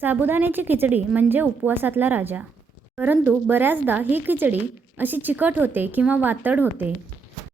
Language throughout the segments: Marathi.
साबुदाण्याची खिचडी म्हणजे उपवासातला राजा. परंतु बऱ्याचदा ही खिचडी अशी चिकट होते किंवा वातड होते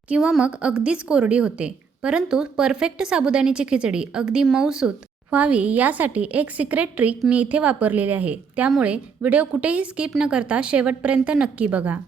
किंवा मग अगदीच कोरडी होते. परंतु परफेक्ट साबुदाण्याची खिचडी अगदी मऊसूत व्हावी यासाठी एक सिक्रेट ट्रिक मी इथे वापरलेली आहे. त्यामुळे व्हिडिओ कुठेही स्किप न करता शेवटपर्यंत नक्की बघा.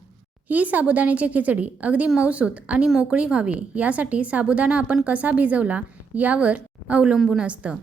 ही साबुदाण्याची खिचडी अगदी मऊसूत आणि मोकळी व्हावी यासाठी साबुदाणा आपण कसा भिजवला यावर अवलंबून असतं.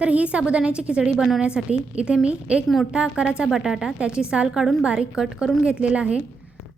तर ही साबुदाण्याची खिचडी बनवण्यासाठी इथे मी एक मोठा आकाराचा बटाटा त्याची साल काढून बारीक कट करून घेतलेला आहे.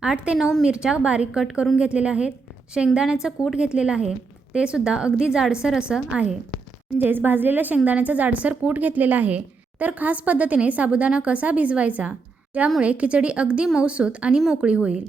आठ ते नऊ मिरच्या बारीक कट करून घेतलेल्या आहेत. शेंगदाण्याचं कूट घेतलेलं आहे. ते सुद्धा अगदी जाडसर असं आहे. म्हणजेच भाजलेल्या शेंगदाण्याचं जाडसर कूट घेतलेलं आहे. तर खास पद्धतीने साबुदाणा कसा भिजवायचा? ज्यामुळे खिचडी अगदी मऊसूत आणि मोकळी होईल.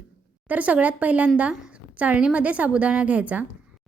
तर सगळ्यात पहिल्यांदा चाळणीमध्ये साबुदाणा घ्यायचा.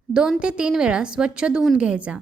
दोन ते तीन वेळा स्वच्छ धुवून घ्यायचा.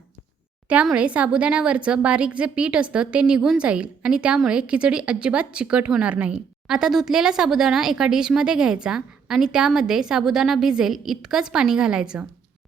त्यामुळे साबुदाण्यावरचं बारीक जे पीठ असतं ते निघून जाईल आणि त्यामुळे खिचडी अजिबात चिकट होणार नाही. आता धुतलेला साबुदाणा एका डिशमध्ये घ्यायचा आणि त्यामध्ये साबुदाणा भिजेल इतकंच पाणी घालायचं.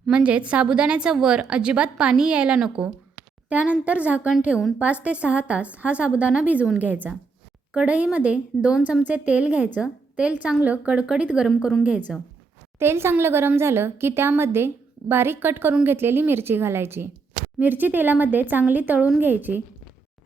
म्हणजेच साबुदाण्याचं वर अजिबात पाणी यायला नको. त्यानंतर झाकण ठेवून पाच ते सहा तास हा साबुदाणा भिजवून घ्यायचा. कढईमध्ये दोन चमचे तेल घ्यायचं. तेल चांगलं कडकडीत गरम करून घ्यायचं. तेल चांगलं गरम झालं की त्यामध्ये बारीक कट करून घेतलेली मिरची घालायची. मिरची तेलामध्ये चांगली तळून घ्यायची.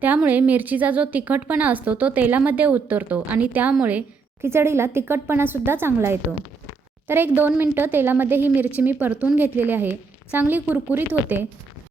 त्यामुळे मिरचीचा जो तिखटपणा असतो तो तेलामध्ये उतरतो आणि त्यामुळे खिचडीला तिखटपणासुद्धा चांगला येतो. तर एक दोन मिनटं तेलामध्ये ही मिरची मी परतून घेतलेली आहे. चांगली कुरकुरीत होते.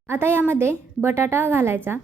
आता यामध्ये बटाटा घालायचा.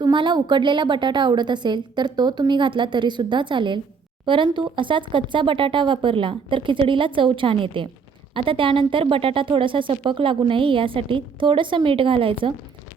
तुम्हाला उकडलेला बटाटा आवडत असेल तर तो तुम्ही घातला तरीसुद्धा चालेल. परंतु असाच कच्चा बटाटा वापरला तर खिचडीला चव छान येते. आता त्यानंतर बटाटा थोडासा सपक लागू नये यासाठी थोडंसं मीठ घालायचं.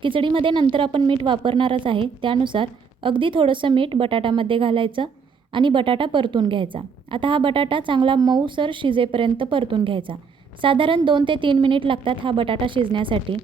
खिचडीमध्ये नंतर आपण मीठ वापरणारच आहे. त्यानुसार अगदी थोडंसं मीठ बटाटामध्ये घालायचं आणि बटाटा परतून घ्यायचा. आता हा बटाटा चांगला मऊसर शिजेपर्यंत परतून घ्यायचा. साधारण दोन ते तीन मिनिट लागतात हा बटाटा शिजण्यासाठी.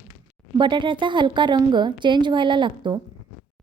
बटाट्याचा हलका रंग चेंज व्हायला लागतो.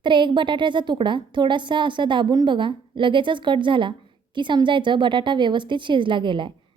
तर एक बटाट्याचा तुकडा थोडासा असा दाबून बघा. लगेचच कट झाला की समजायचं बटाटा व्यवस्थित शिजला गेला आहे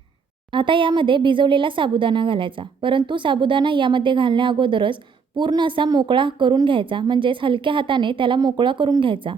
आता यामध्ये भिजवलेला साबुदाणा घालायचा. परंतु साबुदाणा यामध्ये घालण्याअगोदरच पूर्ण असा मोकळा करून घ्यायचा म्हणजेच हलक्या हाताने त्याला मोकळा करून घ्यायचा.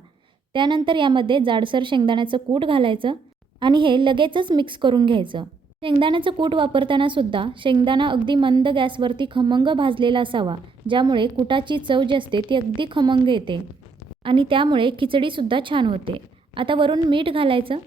त्यानंतर यामध्ये जाडसर शेंगदाण्याचं कूट घालायचं आणि हे लगेचच मिक्स करून घ्यायचं. शेंगदाण्याचं कूट वापरताना सुद्धा शेंगदाणा अगदी मंद गॅसवरती खमंग भाजलेला असावा ज्यामुळे कुटाची चव जी असते ती अगदी खमंग येते आणि त्यामुळे खिचडीसुद्धा छान होते. आता वरून मीठ घालायचं.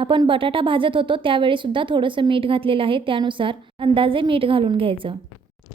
आपण बटाटा भाजत होतो त्यावेळीसुद्धा थोडंसं मीठ घातलेलं आहे. त्यानुसार अंदाजे मीठ घालून घ्यायचं.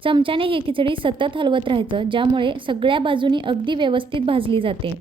चमच्याने ही खिचडी सतत हलवत राहायचं ज्यामुळे सगळ्या बाजूनी अगदी व्यवस्थित भाजली जाते.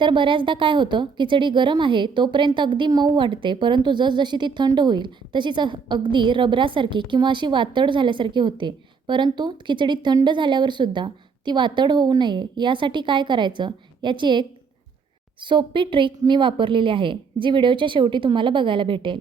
तर बऱ्याचदा काय होतं खिचडी गरम आहे तोपर्यंत अगदी मऊ वाटते परंतु जसजशी ती थंड होईल तशीच अगदी रबरासारखी किंवा अशी वातड झाल्यासारखी होते. परंतु खिचडी थंड झाल्यावरसुद्धा ती वातड होऊ नये यासाठी काय करायचं? याची एक सोपी ट्रिक मी वापरलेली आहे जी व्हिडिओच्या शेवटी तुम्हाला बघायला भेटेल.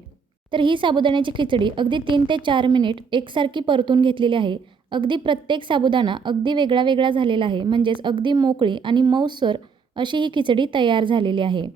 तर ही साबुदाण्याची खिचडी अगदी तीन ते चार मिनिट एकसारखी परतून घेतलेली आहे. अगदी प्रत्येक साबुदाणा अगदी वेगळा वेगळा झालेला आहे म्हणजेच अगदी मोकळी आणि मऊसर अशी ही खिचडी तयार झालेली आहे.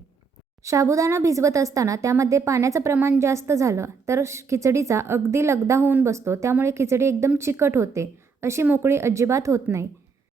साबुदाणा भिजवत असताना त्यामध्ये पाण्याचं प्रमाण जास्त झालं तर खिचडीचा अगदी लगदा होऊन बसतो त्यामुळे खिचडी एकदम चिकट होते अशी मोकळी अजिबात होत नाही.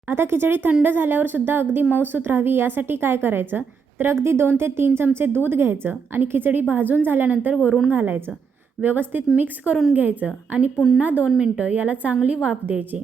आता खिचडी थंड झाल्यावर सुद्धा अगदी मऊसूत राहावी यासाठी काय करायचं? तर अगदी दोन ते तीन चमचे दूध घ्यायचं आणि खिचडी भाजून झाल्यानंतर वरून घालायचं. व्यवस्थित मिक्स करून घ्यायचं आणि पुन्हा दोन मिनटं याला चांगली वाफ द्यायची.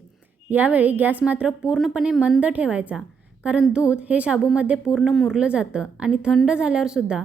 यावेळी गॅस मात्र पूर्णपणे मंद ठेवायचा कारण दूध हे शाबूमध्ये पूर्ण मुरलं जातं आणि थंड झाल्यावरसुद्धा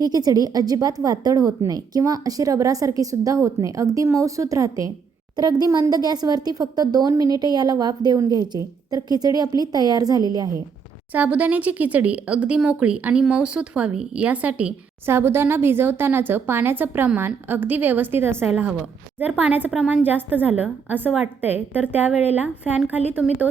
ही खिचडी अजिबात वातड होत नाही किंवा अशी रबरासारखी सुद्धा होत नाही. अगदी मऊसूत राहते. तर अगदी मंद गॅसवरती फक्त दोन मिनिटे याला वाफ देऊन घ्यायची. तर खिचडी आपली तयार झालेली आहे. साबुदाण्याची खिचडी अगदी मोकळी आणि मऊसूत व्हावी यासाठी साबुदाणा भिजवतानाचं पाण्याचं प्रमाण अगदी व्यवस्थित असायला हवं. जर पाण्याचं प्रमाण जास्त झालं असं वाटतंय तर त्यावेळेला फॅनखाली तुम्ही तो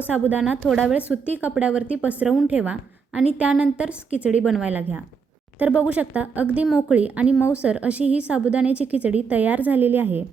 साबुदाणा थोडा वेळ सुती कपड्यावरती पसरवून ठेवा आणि त्यानंतर खिचडी बनवायला घ्या. तर बघू शकता अगदी मोकळी आणि मऊसर अशी ही साबुदाण्याची खिचडी तयार झालेली आहे.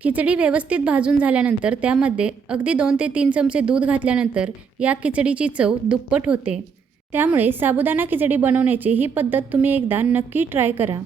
खिचडी व्यवस्थित भाजून झाल्यानंतर त्यामध्ये अगदी दोन ते तीन चमचे दूध घातल्यानंतर या खिचडीची चव दुप्पट होते. त्यामुळे साबुदाणा खिचडी बनवण्याची ही पद्धत तुम्ही एकदा नक्की ट्राय करा.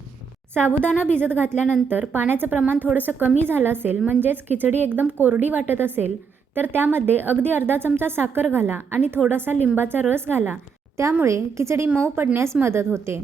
साबुदाणा भिजत घातल्यानंतर पाण्याचं प्रमाण थोडंसं कमी झालं असेल म्हणजेच खिचडी एकदम कोरडी वाटत असेल तर त्यामध्ये अगदी अर्धा चमचा साखर घाला आणि थोडासा लिंबाचा रस घाला. त्यामुळे खिचडी मऊ पडण्यास मदत होते.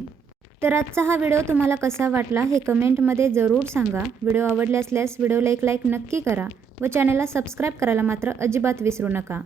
तर आजचा हा व्हिडिओ तुम्हाला कसा वाटला हे कमेंटमध्ये जरूर सांगा. व्हिडिओ आवडले असल्यास व्हिडिओला एक लाईक नक्की करा व चॅनलला सबस्क्राईब करायला मात्र अजिबात विसरू नका.